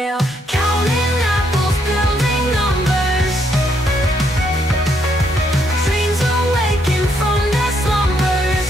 Counting apples, building numbers. Dreams from their slumbers.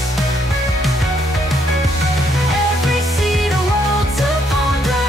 Every seed a world to ponder.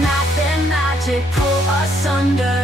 Math and magic pull us under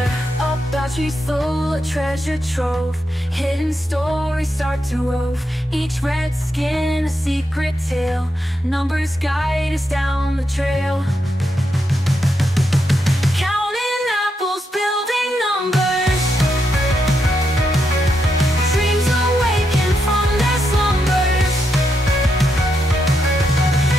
streets full of treasure trove. Hidden stories start to rove Each redskin a secret tale. Numbers guide us down the trail